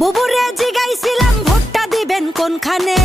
বুবুরে জিগাইছিলাম, ভোটটা দিবেন কোনখানে?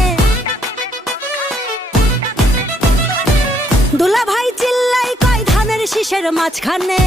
দুলা ভাই চিল্লাই কয়, ধানের শীষের মাঝখানে।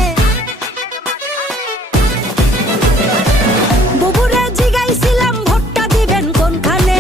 বুবুরে জিগাইছিলাম, ভোটটা দিবেন কোনখানে?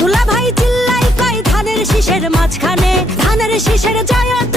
দুলা ভাই চিল্লাই কয়, ধানের শীষের মাঝখানে। ধানের শীষের জয়ত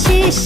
আসিস?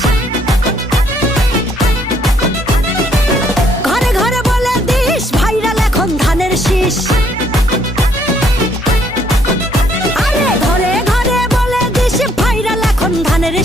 ঘরে ঘরে বলে দিস, ভাইরাল এখন ধানের শীষ।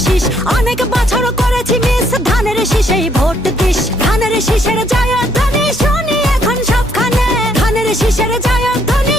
শীষ। অনেক বছর করেছি মিস, ধানের শীষেই ভোট দিস। ধানের শীষের জয় ধ্বনি শুনি এখন সবখানে। ধানের শীষের জয় ধ্বনি